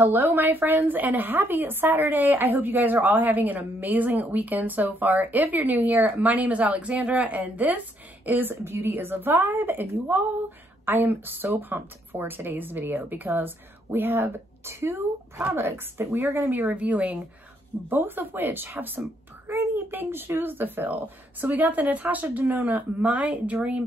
Hello, my friends, and happy Saturday. I hope you guys are all having an amazing weekend so far. If you're new here, my name is Alexandra, and this is Beauty is a Vibe, and you all, I am so pumped for today's video because we have two products that we are going to be reviewing, both of which have some pretty big shoes to fill. So we got the Natasha Denona My Dream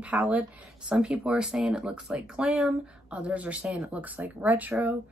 Palette. Some people are saying it looks like glam. Others are saying it looks like retro.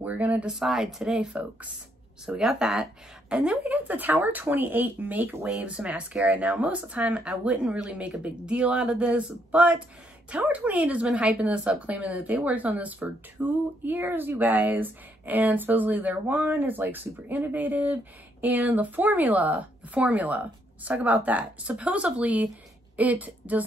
We're going to decide today, folks. So we got that. And then we got the Tower 28 Make Waves Mascara. Now, most of the time, I wouldn't really make a big deal out of this, but Tower 28 has been hyping this up, claiming that they worked on this for two years, you guys. And supposedly their wand is like super innovative. And the formula, the formula, let's talk about that. Supposedly, it does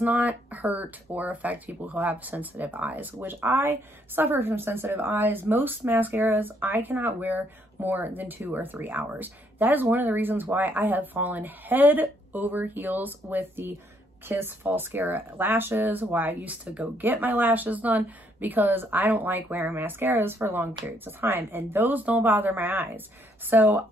not hurt or affect people who have sensitive eyes, which I suffer from sensitive eyes. Most mascaras, I cannot wear more than two or three hours. That is one of the reasons why I have fallen head over heels with the Kiss Falscara lashes, why I used to go get my lashes done because I don't like wearing mascaras for long periods of time and those don't bother my eyes. So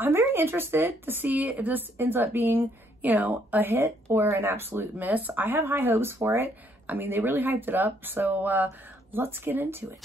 I'm very interested to see if this ends up being, you know, a hit or an absolute miss. I have high hopes for it. I mean, they really hyped it up. So uh, let's get into it.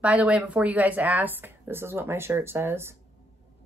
By the way, before you guys ask, this is what my shirt says.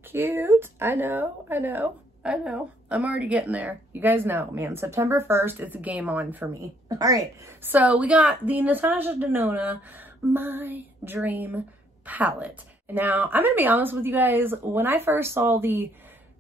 Cute. I know, I know. I know. I'm already getting there. You guys know, man. September 1st, it's game on for me. All right. So we got the Natasha Denona My Dream palette. Now, I'm going to be honest with you guys. When I first saw the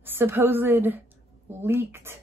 supposed leaked,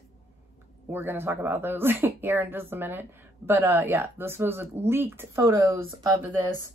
we're going to talk about those here in just a minute. But uh, yeah, the supposed leaked photos of this,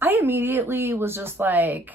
I immediately was just like,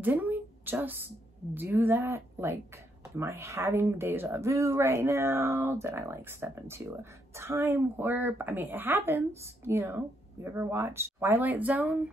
didn't we just do that? Like, am I having deja vu right now? Did I like step into a time warp? I mean, it happens, you know. You ever watch Twilight Zone?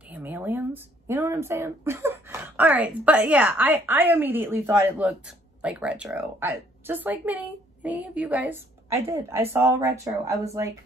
Damn aliens. You know what I'm saying? All right. But yeah, I, I immediately thought it looked like retro. I just like many, many of you guys. I did. I saw retro. I was like,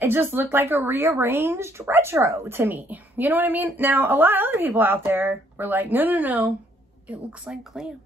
it just looked like a rearranged retro to me. You know what I mean? Now, a lot of other people out there were like, no, no, no, it looks like glam.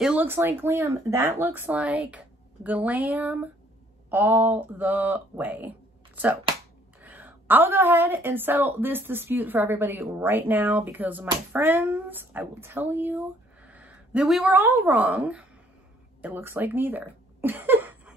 It looks like glam. That looks like glam all the way. So, I'll go ahead and settle this dispute for everybody right now because my friends, I will tell you that we were all wrong. It looks like neither.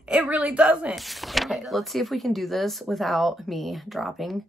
It really doesn't. Okay, let's see if we can do this without me dropping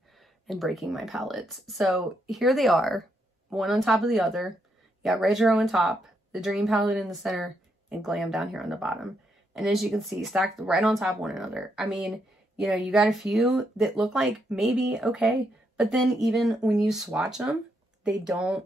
and breaking my palettes. So here they are, one on top of the other. You got Retro on top, the Dream palette in the center, and Glam down here on the bottom. And as you can see, stacked right on top of one another. I mean, you know, you got a few that look like maybe okay, but then even when you swatch them, they don't,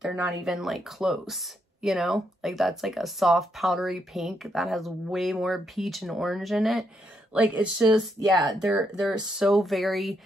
they're not even like close you know? Like that's like a soft powdery pink that has way more peach and orange in it. Like it's just yeah they're they're so very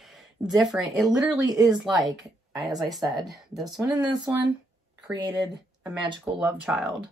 different. It literally is like as i said this one and this one created a magical love child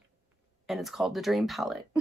and it's called the dream palette.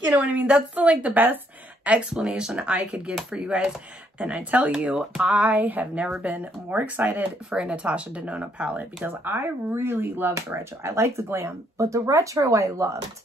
You know what i mean? That's the, like the best explanation i could give for you guys and I tell you, I have never been more excited for a Natasha Denona palette because I really love the retro. I like the glam, but the retro I loved.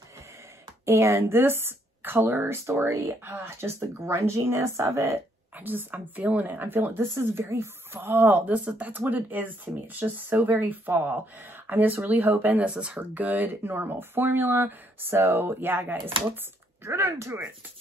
And this color story, ah, just the grunginess of it, I just, I'm feeling it. I'm feeling, this is very fall. This is, that's what it is to me. It's just so very fall. I'm just really hoping this is her good, normal formula. So yeah, guys, let's get into it.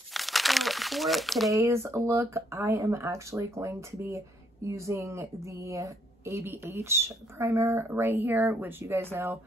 So for today's look, I am actually going to be using the ABH primer right here, which you guys know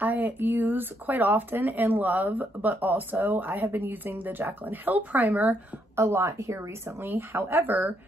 I use quite often and love, but also I have been using the Jaclyn Hill primer a lot here recently. However,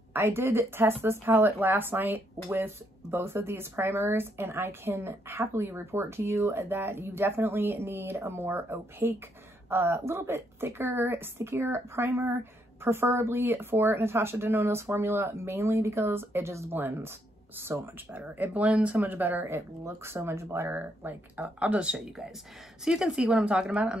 I did test this palette last night with both of these primers and I can happily report to you that you definitely need a more opaque a little bit thicker, stickier primer, preferably for Natasha Denona's formula, mainly because it just blends so much better. It blends so much better. It looks so much better. Like, I'll just show you guys. So you can see what I'm talking about. I'm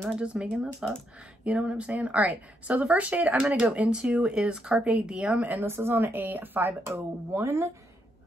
not just making this up. You know what I'm saying? All right. So the first shade I'm going to go into is Carpe Diem. And this is on a 501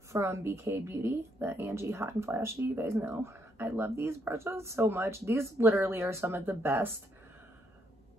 from BK Beauty, the Angie Hot and Flashy. You guys know I love these brushes so much. These literally are some of the best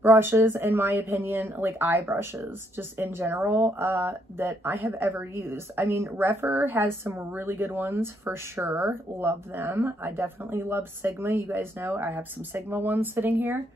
brushes, in my opinion, like eye brushes, just in general, uh, that I have ever used. I mean, Rephr has some really good ones for sure. Love them. I definitely love Sigma. You guys know I have some Sigma ones sitting here.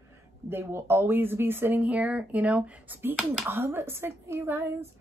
They will always be sitting here, you know. Speaking of Sigma, you guys,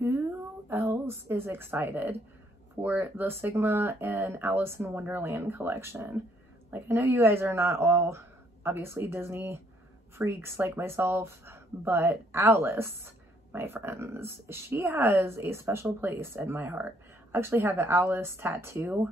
who else is excited for the Sigma and Alice in Wonderland collection? Like, I know you guys are not all, obviously, Disney freaks like myself, but Alice, my friends, she has a special place in my heart. I actually have an Alice tattoo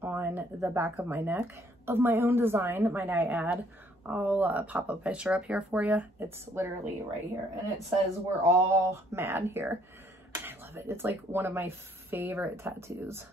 on the back of my neck of my own design, might I add. I'll uh, pop a picture up here for you. It's literally right here. And it says, we're all mad here. I love it. It's like one of my favorite tattoos.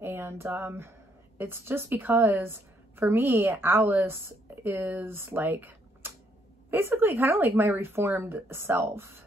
And um, it's just because for me, Alice is like basically kind of like my reformed self,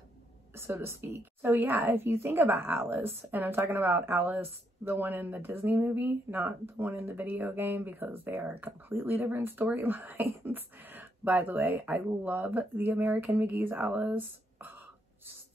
so to speak. So yeah, if you think about Alice, and I'm talking about Alice, the one in the Disney movie, not the one in the video game, because they are completely different storylines. By the way, I love the American McGee's Alice.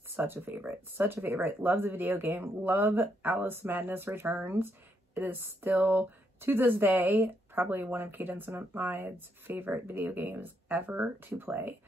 Such a favorite, such a favorite. Love the video game, love Alice Madness Returns. It is still, to this day, probably one of Cadence and I's favorite video games ever to play.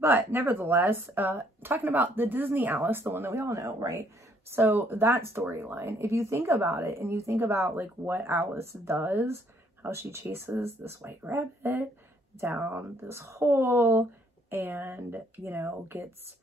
But nevertheless, uh, talking about the Disney Alice, the one that we all know, right? So that storyline, if you think about it and you think about like what Alice does, how she chases this white rabbit down this hole and, you know, gets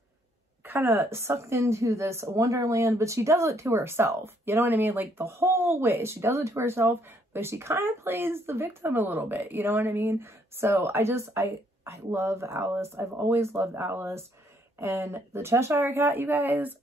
kind of sucked into this wonderland, but she does it to herself. You know what I mean? Like the whole way she does it to herself, but she kind of plays the victim a little bit. You know what I mean? So I just, I, I love Alice. I've always loved Alice. And the Cheshire Cat, you guys,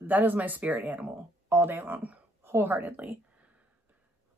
that is my spirit animal all day long, wholeheartedly.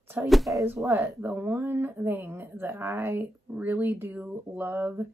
Tell you guys what, the one thing that I really do love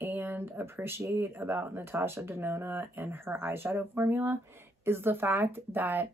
and appreciate about Natasha Denona and her eyeshadow formula is the fact that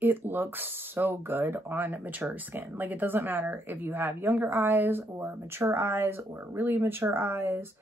it looks so good on mature skin. Like it doesn't matter if you have younger eyes or mature eyes or really mature eyes.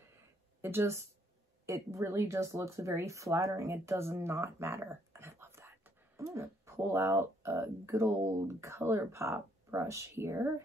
It just, it really just looks very flattering. It does not matter. And I love that. I'm going to pull out a good old ColourPop brush here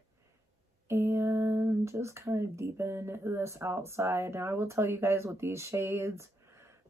and just kind of deepen this outside. Now I will tell you guys with these shades,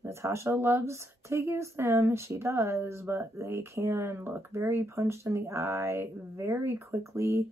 Natasha loves to use them. She does, but they can look very punched in the eye very quickly.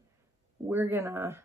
We're gonna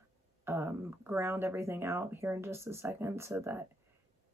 um, ground everything out here in just a second so that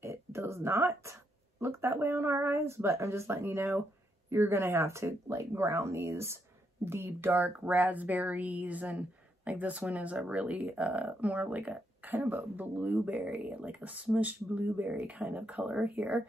it does not look that way on our eyes, but I'm just letting you know you're gonna have to like ground these deep dark raspberries and like this one is a really uh more like a kind of a blueberry like a smushed blueberry kind of color here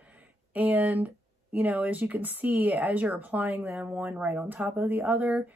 and, you know, as you can see, as you're applying them one right on top of the other,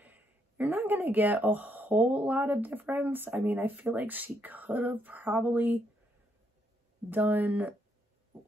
you're not going to get a whole lot of difference. I mean, I feel like she could have probably done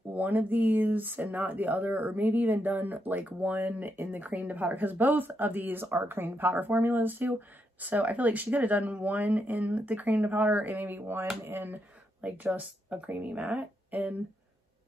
one of these and not the other, or maybe even done like one in the cream to powder, because both of these are cream to powder formulas too. So I feel like she could have done one in the cream to powder and maybe one in like just a creamy matte. And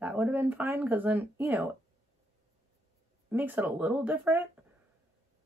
that would have been fine because then, you know, makes it a little different.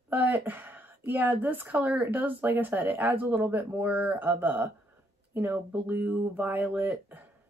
But yeah, this color does, like I said, it adds a little bit more of a, you know, blue violet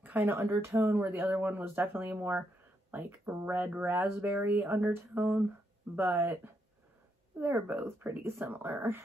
kind of undertone where the other one was definitely more like red raspberry undertone, but they're both pretty similar.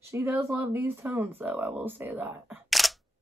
She does love these tones though, I will say that.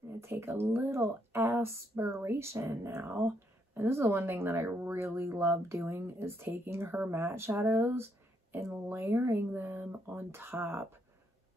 I'm to take a little aspiration now and this is the one thing that I really love doing is taking her matte shadows and layering them on top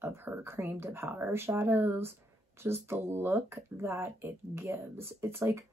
of her cream to powder shadows. Just the look that it gives. It's like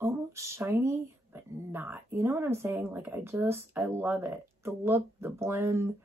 almost shiny, but not. You know what I'm saying? Like I just, I love it. The look, the blend,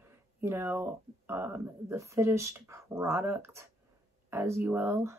you know, um, the finished product, as you will,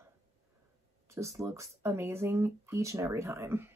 just looks amazing each and every time.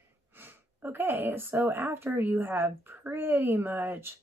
Okay, so after you have pretty much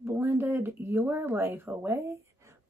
blended your life away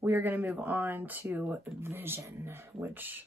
we are going to move on to Vision, which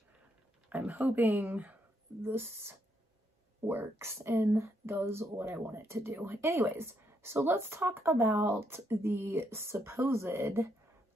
I'm hoping this works and does what I want it to do. Anyways, so let's talk about the supposed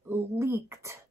leaked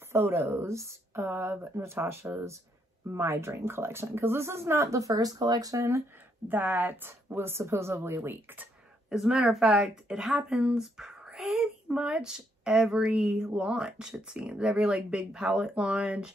photos of Natasha's My Dream collection. Because this is not the first collection that was supposedly leaked. As a matter of fact, it happens pretty much every launch, it seems. Every like big palette launch,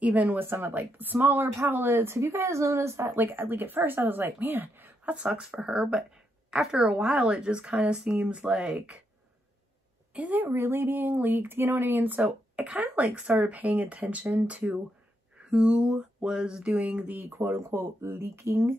even with some of like the smaller palettes. Have you guys noticed that? Like, like at first I was like, man, that sucks for her. But after a while, it just kind of seems like, is it really being leaked? You know what I mean? So I kind of like started paying attention to who was doing the quote unquote leaking.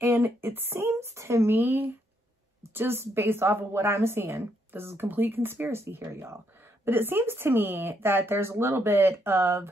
And it seems to me, just based off of what I'm seeing, this is a complete conspiracy here, y'all. But it seems to me that there's a little bit of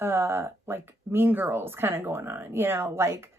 uh like mean girls kind of going on, you know, like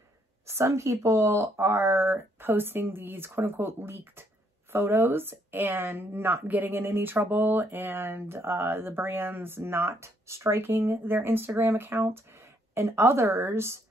some people are posting these quote unquote leaked photos and not getting in any trouble and uh, the brands not striking their Instagram account and others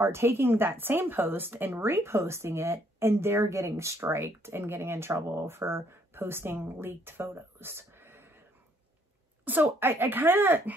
are taking that same post and reposting it and they're getting striked and getting in trouble for posting leaked photos. So I, I kind of,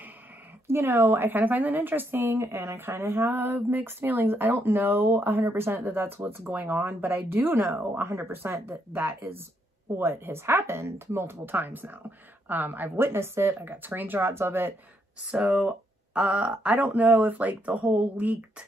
you know, I kind of find that interesting and I kind of have mixed feelings. I don't know 100% that that's what's going on, but I do know 100% that that is what has happened multiple times now. Um, I've witnessed it. I got screenshots of it. So uh, I don't know if like the whole leaked,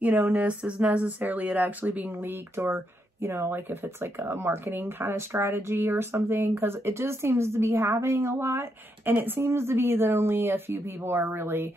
you know, ness is necessarily it actually being leaked or you know, like if it's like a marketing kind of strategy or something, because it just seems to be happening a lot. And it seems to be that only a few people are really,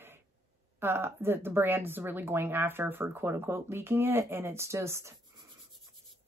uh, that the brand is really going after for quote unquote leaking it. And it's just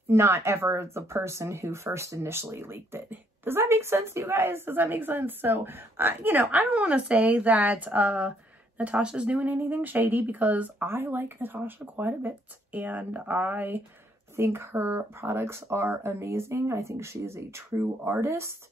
not ever the person who first initially leaked it. Does that make sense to you guys? Does that make sense? So, uh, you know, I don't want to say that, uh, Natasha's doing anything shady because I like Natasha quite a bit and I think her products are amazing. I think she's a true artist.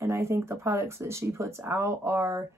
And I think the products that she puts out are,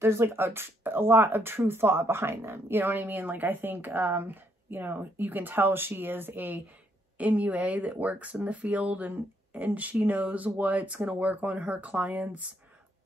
there's like a, a lot of true thought behind them. You know what I mean? Like I think, um, you know, you can tell she is a MUA that works in the field and, and she knows what's going to work on her clients'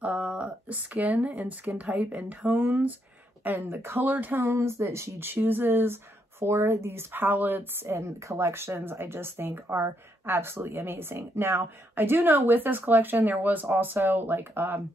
uh, skin and skin type and tones and the color tones that she chooses these palettes and collections I just think are absolutely amazing. Now, I do know with this collection, there was also like um,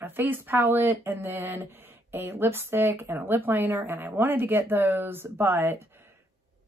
a face palette and then a lipstick and a lip liner, and I wanted to get those, but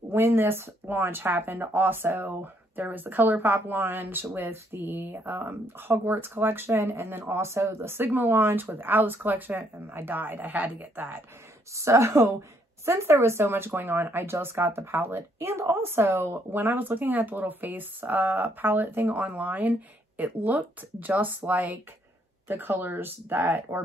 when this launch happened, also, there was the ColourPop launch with the um, Hogwarts collection, and then also the Sigma launch with Alice collection, and I died. I had to get that. So since there was so much going on, I just got the palette. And also, when I was looking at the little face uh, palette thing online, it looked just like the colors that, or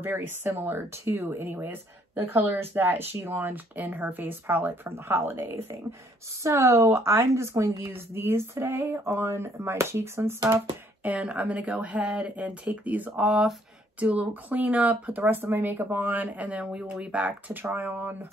very similar to anyways, the colors that she launched in her face palette from the holiday thing. So I'm just going to use these today on my cheeks and stuff. And I'm going to go ahead and take these off, do a little cleanup, put the rest of my makeup on, and then we will be back to try on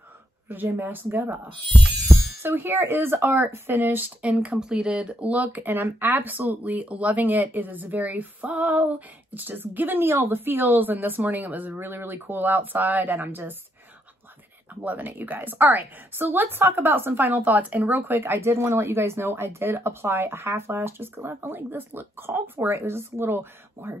mascara. So here is our finished and completed look and I'm absolutely loving it. It is very fall. It's just giving me all the feels and this morning it was really, really cool outside and I'm just, I'm loving it. I'm loving it, you guys. All right, so let's talk about some final thoughts. And real quick, I did want to let you guys know I did apply a half lash just because I felt like this look called for it. It was just a little more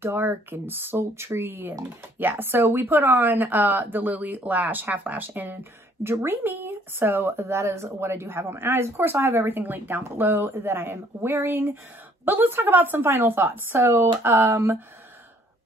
dark and sultry and yeah. So we put on uh, the Lilly Lash half lash and dreamy. So that is what I do have on my eyes. Of course, I'll have everything linked down below that I am wearing. But let's talk about some final thoughts. So um,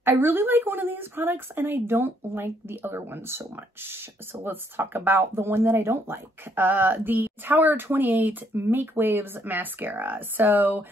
I really like one of these products and I don't like the other one so much. So let's talk about the one that I don't like. Uh, the Tower 28 Make Waves Mascara. So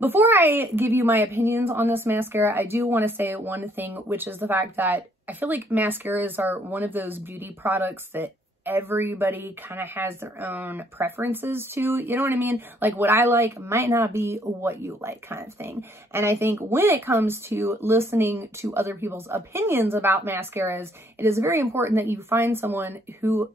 before I give you my opinions on this mascara, I do want to say one thing, which is the fact that I feel like mascaras are one of those beauty products that everybody kind of has their own preferences too. You know what I mean? Like what I like might not be what you like kind of thing. And I think when it comes to listening to other people's opinions about mascaras, it is very important that you find someone who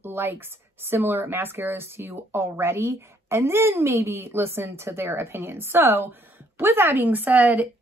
likes similar mascaras to you already and then maybe listen to their opinions. So with that being said,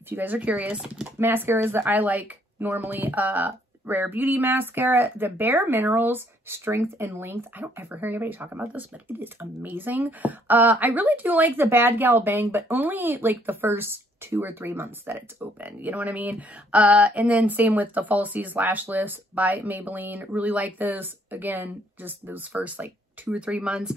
if you guys are curious, mascaras that I like normally, uh, Rare Beauty Mascara, the Bare Minerals Strength and Length. I don't ever hear anybody talk about this, but it is amazing. Uh, I really do like the Bad Gal Bang, but only like the first two or three months that it's open. You know what I mean? Uh, and then same with the Falsies Lash Lift by Maybelline. Really like this. Again, just those first like two or three months.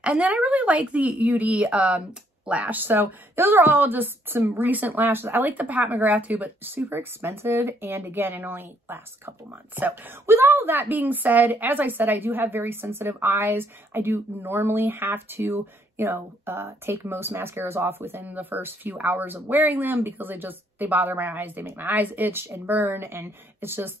And then I really like the UD um, lash. So those are all just some recent lashes. I like the Pat McGrath too, but super expensive. And again, it only lasts a couple months. So with all that being said, as I said, I do have very sensitive eyes. I do normally have to, you know, uh, take most mascaras off within the first few hours of wearing them because they just, they bother my eyes. They make my eyes itch and burn. And it's just,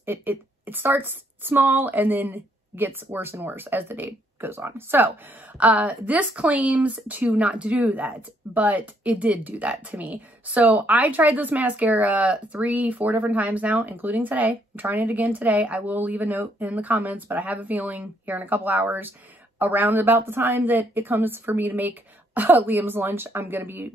it, it, it starts small and then gets worse and worse as the day goes on. So uh, this claims to not do that, but it did do that to me. So I tried this mascara three, four different times now, including today. I'm trying it again today. I will leave a note in the comments, but I have a feeling here in a couple hours, around about the time that it comes for me to make uh, Liam's lunch, I'm going to be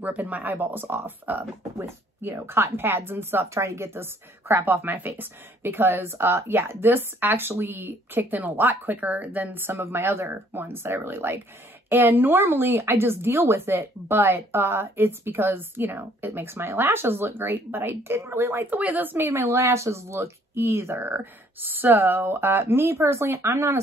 ripping my eyeballs off um, with you know, cotton pads and stuff trying to get this crap off my face. Because, uh, yeah, this actually kicked in a lot quicker than some of my other ones that I really like. And normally I just deal with it, but uh, it's because, you know, it makes my lashes look great, but I didn't really like the way this made my lashes look either. So, uh, me personally, I'm not a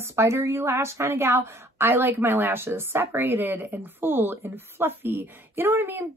spidery lash kind of gal. I like my lashes separated and full and fluffy. You know what I mean?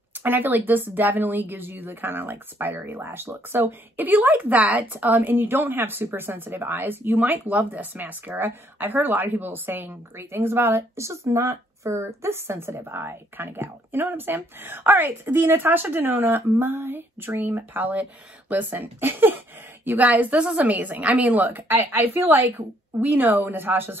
And I feel like this definitely gives you the kind of like spidery lash look. So if you like that um, and you don't have super sensitive eyes, you might love this mascara. I've heard a lot of people saying great things about it. It's just not for this sensitive eye kind of gal. You know what I'm saying? All right, the Natasha Denona My Dream Palette. Listen, you guys, this is amazing. I mean, look, I, I feel like we know Natasha's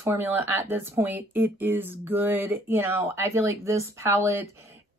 formula at this point. It is good. You know, I feel like this palette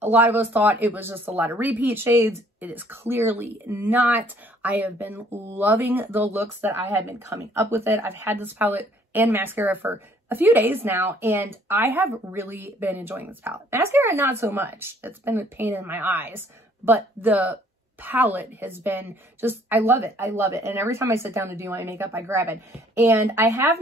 a lot of us thought it was just a lot of repeat shades. It is clearly not. I have been loving the looks that I have been coming up with it. I've had this palette and mascara for a few days now, and I have really been enjoying this palette. Mascara, not so much. It's been a pain in my eyes, but the palette has been just, I love it. I love it. And every time I sit down to do my makeup, I grab it. And I have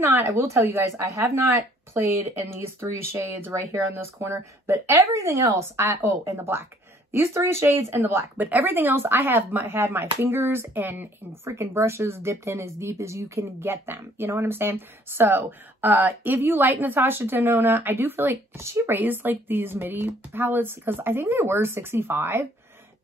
not, I will tell you guys, I have not played in these three shades right here on this corner, but everything else, I, oh, and the black. These three shades and the black, but everything else I have my, had my fingers and, and freaking brushes dipped in as deep as you can get them. You know what I'm saying? So, uh, if you like Natasha Denona, I do feel like she raised like these midi palettes because I think they were 65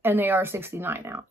and they are 69 now.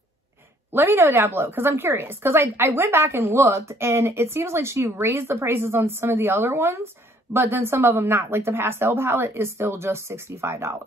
Let me know down below because I'm curious because I, I went back and looked and it seems like she raised the prices on some of the other ones but then some of them not. Like the pastel palette is still just $65,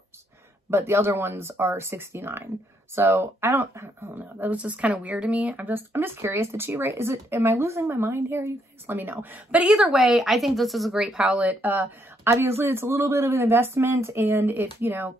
but the other ones are 69 So I don't, I don't know. That was just kind of weird to me. I'm just, I'm just curious. Did she write, is it, am I losing my mind here, you guys? Let me know. But either way, I think this is a great palette. Uh, obviously it's a little bit of an investment. And if, you know,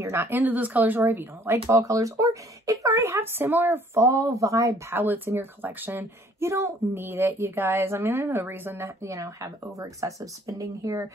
you're not into those colors or if you don't like fall colors or if you already have similar fall vibe palettes in your collection, you don't need it, you guys. I mean, there's no reason that, you know, have over excessive spending here.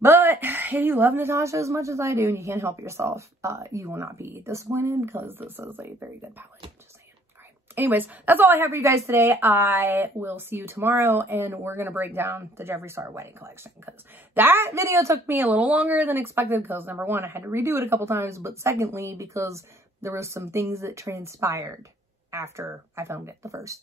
But if you love Natasha as much as I do and you can't help yourself, uh, you will not be disappointed because this is a very good palette. Just saying. All right. Anyways, that's all I have for you guys today. I will see you tomorrow and we're going to break down the Jeffree Star wedding collection because that video took me a little longer than expected because number one, I had to redo it a couple times, but secondly, because there was some things that transpired after I filmed it the first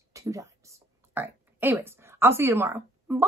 two times. All right. Anyways, I'll see you tomorrow. Bye.